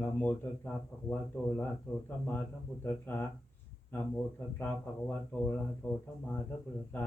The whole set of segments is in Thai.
นะโมตัสสะภะคะวะโตอะระหะโตสัมมาสัมพุทธัสสะนะโมตัสสะภะคะวะโตอะระหะโตสัมมาสัมพุทธัสสะ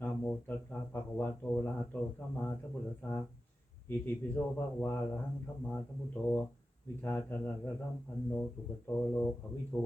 นะโมตัสสะภะคะวะโตอะระหะโตสัมมาสัมพุทธัสสะอิติปิโสภะคะวะระหังสัมมาสัมพุทโธ วิชาจารณะสัมปันโนสุขโตโลกวิโต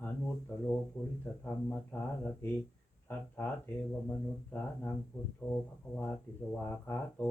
อนุตตโลปุริสธรรมมัสารติสัทธาเทวมนุษสานังพุทโธภะคะวาติสวาคาโต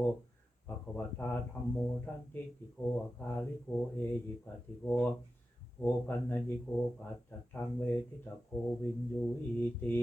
ภะคะวตาธรรมโมทันติติโกอาคาลิโกเอหิปัสสิโกโอปันนญิโกปัจจตังเวทิตาโพวินยูอีติ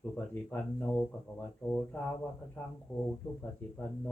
สุปฏิปันโนภะคะวโตสาวกสังโฆสุปฏิปันโน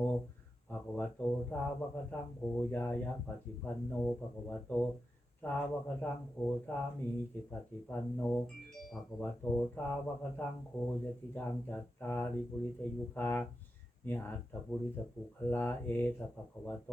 ภะคะวโตสาวกสังโฆยายะปฏิปันโนภะคะวโตสาวกสังโฆสามีติปฏิปันโนภะคะวโตสาวกสังโฆยติจังจัตตาริปุริเตยุคา นิอัตตปุริตปุคลาเอตปะควะโต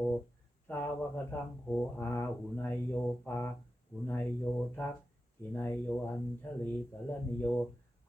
สาวกทังโคอาหุนายโยปาหุนายโยทักขินายโยอัญชลีกะละนิโย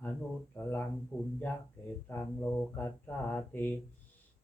อนุตลังปุญญะเกตังโลกัสสาติ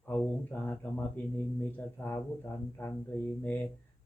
ภวุงสาธรรมปินิมมิตสาวุตันตังกรีเม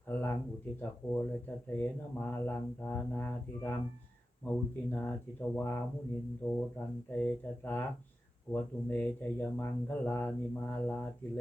พลังอุติตะโคเลจะเสนมาลังทานาติรัมมวิจินาจิตวามุนินโตตันเตจะสา วัตุเมจยมังคลานิมาลาติเล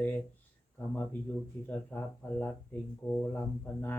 กามพิยุติตสัพพลัตติงโกลัมปนา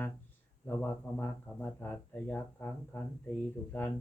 ละวะกมะกมตัตตยะขังขันติตุตัน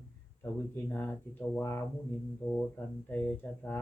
ตวิกินาจิตวามุนินโตตันเตชะสา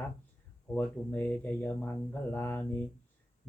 วัตุเมจยมังคลานิ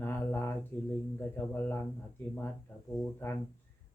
นาลาคิลิงกจวลังอติมัตตปูตัง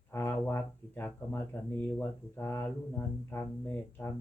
ทาวัตกิจักกมตนีวัตุตาลุนันทังเมตตัง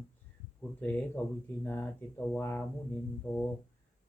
พุเสกวิจินาจิตวามุนินโต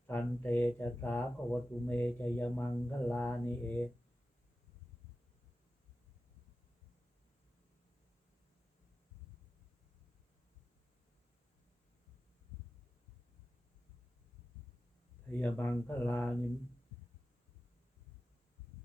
ตันเตจะสาภวตุเมจยมังคลานิเอชยมังคลานิ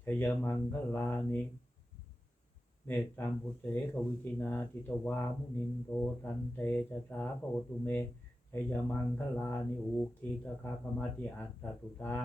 ชยมังคลานิ เมตตัมพุเสกวิจินาจิตวามุนินโตตันเตจะสาภวตุเมชยมังคลานิอุคีตคากมาติอัตตตุตา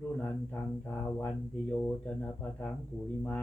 ลุนันทังทาวันติโยจนะปะทังกุริมา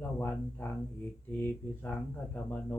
ละวันทังอิติปิสังคตมโน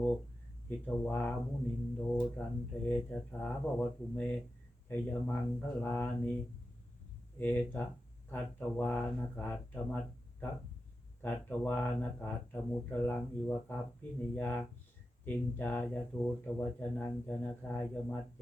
จิตวามุนินโดตันเตจะสาภวตุเมชยมังคลานิ เอตะกัตตวานากาตมัตต กัตวานากาตมุตลังอิวคัพพินิยาจิงจายตูตวจนังจนคายมัตเจ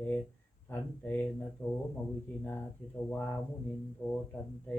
สันเตนโสมวิจินาทิตวามุนินโตตันเต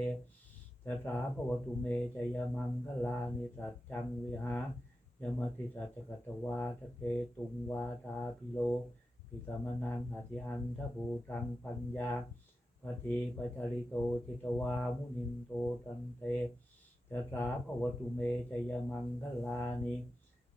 จะสาภวตุเมจยมังคลานิสัจจังวิหายมติสัจจกัตวาทะเกตุงวาตาพิโลปิกามนังอธิอันทภูตังปัญญาปฏิปัจจริโตจิตวามุนินโตตันเต จะสาภวตุเมจยมังคลานิ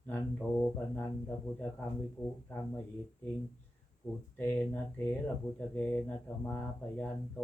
นันโทปนันตพุทธคังวิปุตังมหิตติงปุเตนะเถระพุทธเกนะธรรมาปยันโต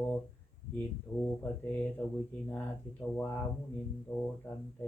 จิตตูปเตตวิจินาจิตวามุนินโตตันเต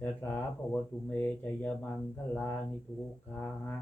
จะสาภวตุเมจยมังคลานิทุกาหะ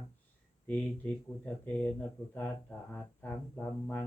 ตีจิกุจเกนะตุตัสหัตถังลัมมัง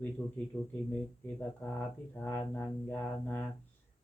วิทุติทุติมิตติปกาพิธานังยานา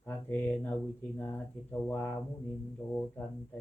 พระเทนวิจินาจิตวามุนินโตตันเต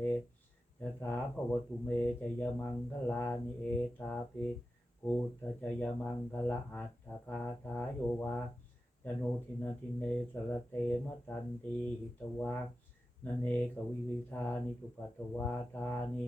ยะสาภวตุเมจยมังคลานิเอตาปิพุทธจยมังคละอัตถกาทาโยวาจโนทินาทินเนสรเตมตันตีหิตวานเนกวิวิธานิทุปัตวาตานิ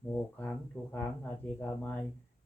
โมขังทุขังอธิกามัย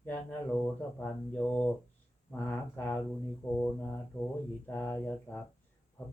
ยานโลทปัญโย มหาการุณิโกนาโถยิตายะสัพ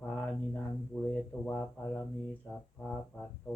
พานินังปุเรตวาปารมีสัพพาปัตโต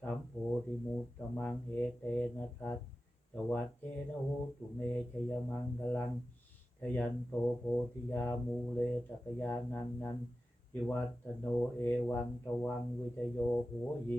สัมโพธิมุตตมังเอเตนะสัจจวัตเจนะโหตุเมชยมังกลังชยันโตโพธิยามูเลจักยานังนันจิวัตโนเอวังตวังวิจโยโหยิ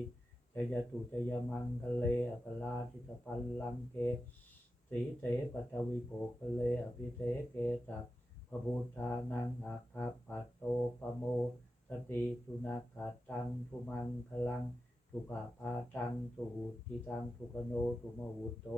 ชยตุชยมังคะเลอปลาทิตปัลลังเกสีเสปตวิโภคเลอภิเสเกสัพ พระพุทธานังอาคาปัตโตปโม สติสุนักาตังทุมังคลังทุกาพาตังสุหุติตังทุกโนทุมหุตโต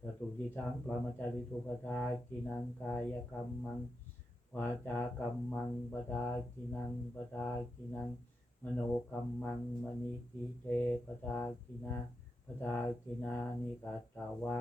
จตุจิตังปรามจาริทุกตากินังกายกรรมังวาจากรรมังปดากินังปดากินัง มโนกรรมังมณีติเตปตากินาปตากินานิกัตตาวา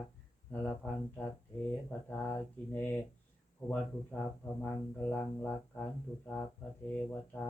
นลพันตัตเถปตากิเน วัตุสัพพมังกลังลักขันตุสัพเทวตา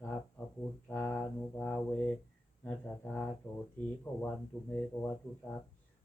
สัพพุทธานุภาเวนัสตาโสทีภวันตุเมภวัตุสัพ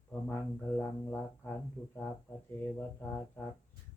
พมังกลังลักขันตุสัพเทวตาสัพ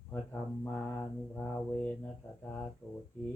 พธรรมานุภาเวนัสตาโสที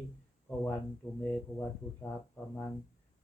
ภวันตุเมภวัตุสัพพมัง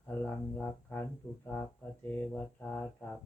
กลังลักขันตุสัพเทวตาสัพ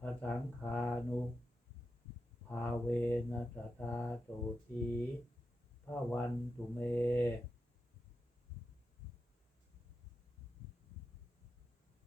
พสังฆานุภ ภาเวนัสตาโสทีพระวันตุเม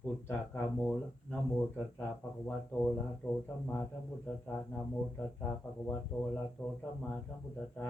ปุตตะกาโมนโมตัสสะภะคะวะโตอะระหะโตสัมมาสัมพุทธัสสะนโมตัสสะภะคะวะโตอะระหะโตสัมมาสัมพุทธัสสะ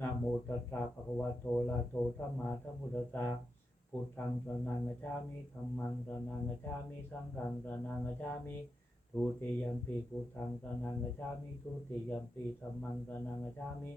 นโมตัสสะภะคะวะโตอะระหะโตสัมมาสัมพุทธัสสะพุทธังสรณังกัจฉามิธัมมังสรณังกัจฉามิสังฆังสรณังกัจฉามิ ทุติยัมปีพุทธังสนังกัจฉามิทุติยัมปีธัมมังสนังกัจฉามิ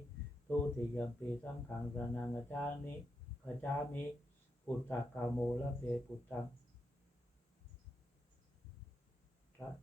ทุติยัมปีสังฆังสนังกัจฉามิกัจฉามิพุทธกาโมละเสพุทธัง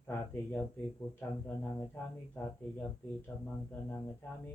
ตาติยัมปีพุทธังสนังกัจฉามิตาติยัมปีธัมมังสนังกัจฉามิ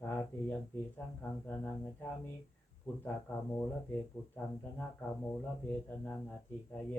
ตาติยัมปีสังฆังสนังกัจฉามิพุทธกาโมละเสพุทธังสนากาโมละเสตนังอธิกายเย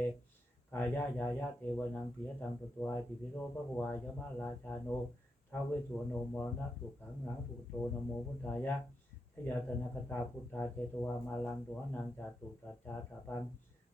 กายายายาเทวนังปิยตังตตัวายติพิโรภควายมะราชาโนท้าเวสสวโนมรณะสุขังหลังสุโตนโมพุทธายะทยาตนกตาพุทธาเจตวามาลังตัวนังจาตุตัจจาตาปัง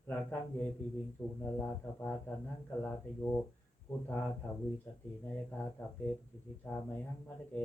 ลาตังเยปิวิงสุนาลาตปาตานังกลาตโยพุทธาถาวีสตินายกาตาเปปฏิสิตาไมหังมัตเก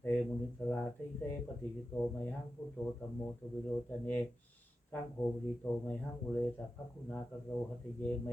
เตมุนิสลาติเตปฏิกิโตไมหังพุทโตตัมโมตวิโรจเน สังโฆปริโตไมหังอุเลสัพพคุณากโรหตเยเม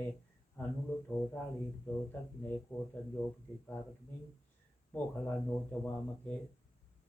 อนุรุโธทาลีโตทักิเนโคตัญโยปฏิปาปตมิงโมคลาโนจวามะเก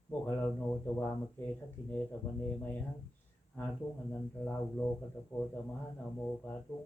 โมคลาโนจวามะเกทักิเนตมเนไมหังอาทุงอนันตลาอุโลกตโกจมหานาโมปาทุ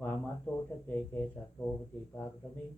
วามาโตทะเกเกสัตโตปฏิปาปตมิง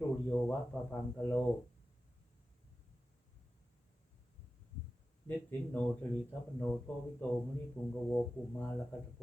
ตุโยวะปะปังกโล นิสินโนตริทัพโนโตวิโตมุนิปุงกโวกุมาลคัตโก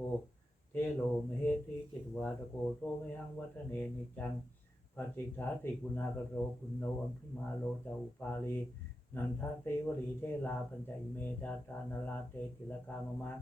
เทโลมเหติจิตวาตโกโตเมหังวัฒเนนิจังปฏิฆาติกุณากโรปุณโนอัมพิมาโลจาอุปาลีนันทาเตวรีเทลาปัญจิเมตาตานาลาเตติลกามมะ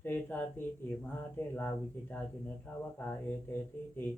เตตาติติมหาเทลาวิจิตาจินทาวกาเอเตติติ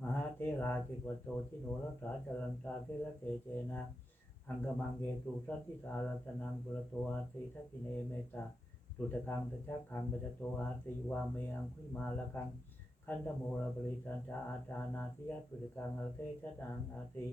มหาเทลาจิตวโตทิโนรัสสาจรันตาเทระเตเจนะ อังกมังเกตุสันติกาลตนังปุรโตอาติทักิเนเมตาตุตกังตชักขังปัจโตอาติวาเมอังคุมาละกังขันธโมระบริสันจาอาจานาทิยตุตกังอเตชะตังอาติ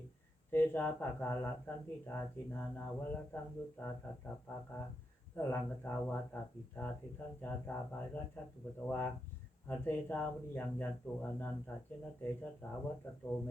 เตสาปากาละสันติตาจินานาวลตังยุตตาตัตตาปากาสลังกตาวาตาปิตาติทันจาตาปายรัชตุปตวาอเตสาวริยังยันตุอนันตาเจนะเตชะสาวัตโตเม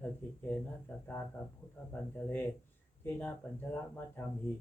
ตกิเจนะสตาตาพุทธปัญจเล ทินาปัญชละมัจฉามหิ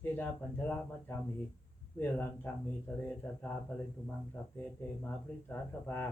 ทินาปัญชละมัจฉามหิเวลันตังมีสะเลสตาปริตุมังสัพเพเตมาปริสาสภา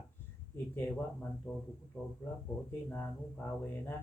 อิเจวะมันโตทุกโตพระโพธินานุภาเวนะ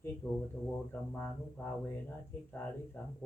ทิโตตโวตัมมานุภาเวนะทิตาริสังโฆ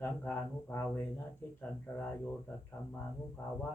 สังฆานุภาเวนะทิตันตรายโยตัตธรรมานุภาวะ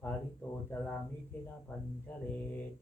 ปาริโตจลามิทินาปัญชเล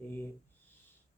ติ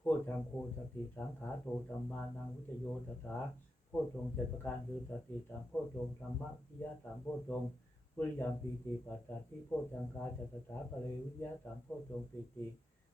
โพชังโคสติสังขาโตสัมมานังวิจโยตถาโพชงเจตประการคือสติสามโพชงธรรมะวิยะสามโพชงวิริยามปีติปัสสัตติโพชังคาจัตถาปะเลวิยะสามโพชงปีติ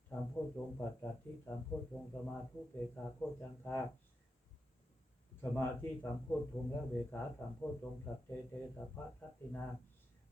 สามโพชงปัสสัตติสามโพชงสมาธุเปกาโพชังคาสมาธิสามโพชงและเวขาสามโพชงสัตเตเตสัพพะทัตตินา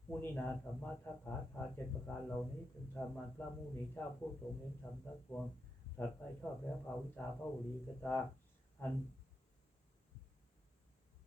มุนินาสัมมาทัพขาทาเจ็ดประการเหล่านี้เป็นธรรมันพระมุนีเจ้าผู้ทรงเน้นธรรมทั้งปวง ตว์ไปชอบแล้วภาวิตาพระอุรีกตา อัน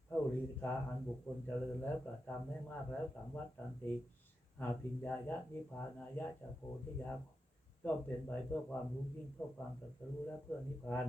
พระอุรีกตาอันบุคคลเจริญแล้วกระทำได้มากแล้วสังวัตตันติอาปิญญายะนิพานายะจะโพธิยาย่อมเป็นไปเพื่อความรู้ยิ่งเพื่อความตรัสรู้และเพื่อนิพพาน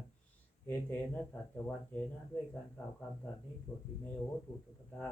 เอเตนะสัจวัตเจนะด้วยการกล่าวคำตรัสนี้สุติเมโหตุสุปตา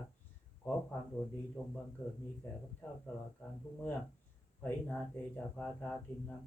ขอความโดดดีจงบังเกิดมีแก่พระเจ้าตลอดกาลทุกเมื่อไผนาเตจาพาทาทินนัง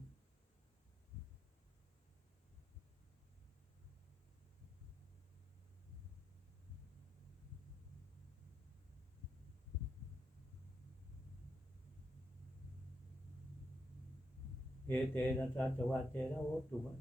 เอเตนะสัจวัตเทนะโหตุมะ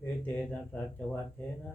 เอเตนะสัจวัตเทนะ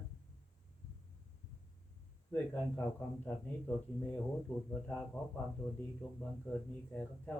ด้วยการกล่าวคำตรัสนี้โตติเมโหตูตวทาขอความโสดีจงบังเกิดมีแก่ข้าเจ้า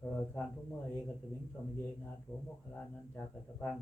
ตลอดการทุกเมื่อเอกสมิงสมเยนาโถโมคลานันจากัตพัง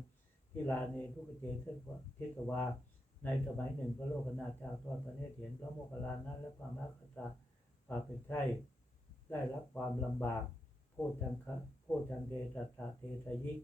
ทิลาเนทุกเจเททิตวา ในสมัยหนึ่งพระโลกนาเจ้าทอดพระเนตรเห็นพระโมคลานั้นและความรักขตาปาเป็นไข้ได้รับความลำบาก โพชังคะโพชังเดตัสสะเทสยิก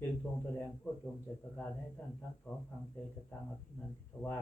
จึงทรงแสดงโพชฌงเจ็ดประการให้ท่านทั้งสองฟังเตจตังอภินันทิตวา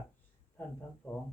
ท่านทั้งสอง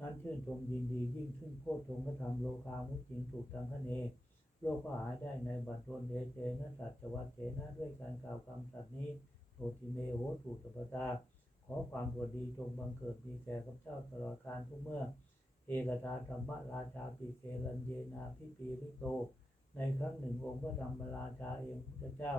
นั้นชื่นชมยินดียิ่งขึ้นโพชฌงค์พระธรรมโลกามุจิงถูกตังคะเน โลกก็หายได้ในบัดดลเดเจนะสัจวัตเจนะด้วยการกล่าวคำสัตย์นี้โทติเมโหถูกตปตาขอความสวัสดีจงบังเกิดมีแก่ข้าพเจ้าตลอดการทุกเมื่อ เอกตาธรรมราชาปิเกลันเยนาพิปีริโต ในครั้งหนึ่งองค์พระธรรมราชาเองพระเจ้า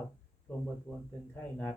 ทรงประทวนเป็นไข้หนัก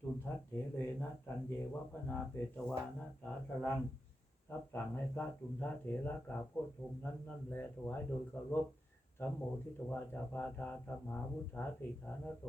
จุนทัตเถเรนะตันเยวะพนาเปตวานาสาสลัง รับสั่งให้พระจุนทัตเถระกล่าวโพชฌงนั้นนั่นแลถวายโดยเคารพสัมโมทิตวาจาปาทาธรรมาวุฒาติฐานโส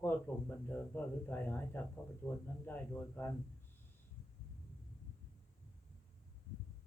ก็ทรงบันเทิงพระฤทัยหายจากพระประชวรนั้นได้โดยกัน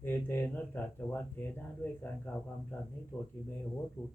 เอเตนะสัจวัตเถนะด้วยการกล่าวคำสัตย์นี้โตติเมโหตุ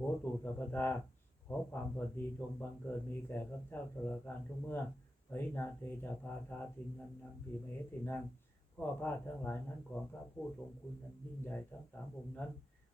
หตุสัพพทาขอความสวัสดีจงบังเกิดมีแก่ข้าพเจ้าตลอดการทุกเมื่อปรินาเตจาปาทาตินันนังปีเมตินังข้อพาทั้งหลายนั้นของพระผู้ทรงคุณนั้นยิ่งใหญ่ทั้งสามองค์นั้น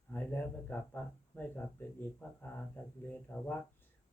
หายแล้วไม่กลับปะไม่กลับเป็นอีกพระคาตากิเลสาวะ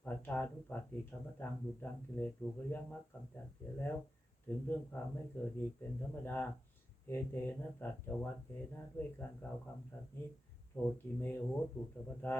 ปัจจานุปัติธรรมตังดุจดังกิเลสถูกระยะมักกำจัดเสียแล้ว ถึงเรื่องความไม่เกิดอีกเป็นธรรมดาเอเตนะสัดจวัตเตนะด้วยการกล่าวคำสัตย์นี้โทติเมโหตุตปตา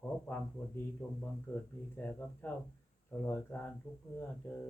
ขอความสวัสดีจงบังเกิดมีแก่ข้าพเจ้าตลอดการทุกเมื่อเดิ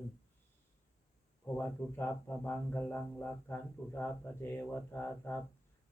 นภวตุสัพพมังกลังลักขันตุสัพพเทวตาสัพ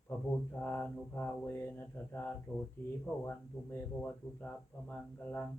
พระพุทธานุภาเวนัสตาโตตีพระวันตุเมภวตุสัพพมังกลัง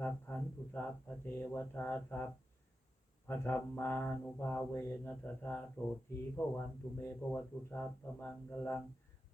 รักขันตุสัพพเทวตาสัพพระธรรมานุภาเวนัสตาโสทีพระวันตุเมภวตุสัพพมังกลัง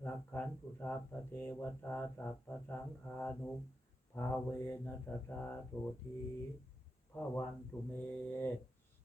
รักขันตุสัพพเทวตาสัพพสังฆานุภาเวนัสตาโสทีพระวันตุเม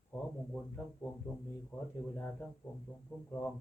ขอมงคลทั้งปวงจงมีขอเทวดาทั้งปวงจงคุ้มครอง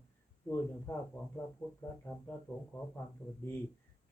ด้วยหนึ่งภาพของพระพุทธพระธรรมพระสงฆ์ขอความสวัสดี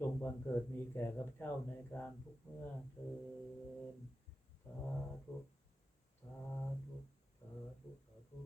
จงบังเกิดมีแก่ข้าพเจ้าในการทุกเมื่อเทินสาธุสาธุสาธุสาธุ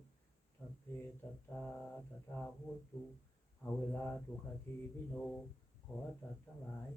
สัพเพตตาตถาพุตุ อาเวลาตุคทีวิโน ขอสัตว์ทั้งหลาย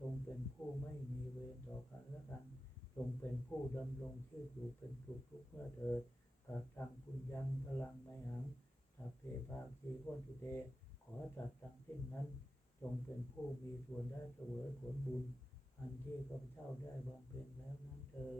จงเป็นผู้ไม่มีเวรต่อกันและกัน จงเป็นผู้ดำรงชีพออยู่เป็นสุขทุกเมื่อเถิดตัดตังคุณยังพลังไม่หังสัพเพภาคีพ้นตุเตขอจัดทั้งสิ้นนั้น จงเป็นผู้มีส่วนได้เสวยผลบุญ อันที่ข้าพเจ้าได้บำเพ็ญแล้วนั้นเถิ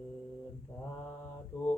ดสาธุ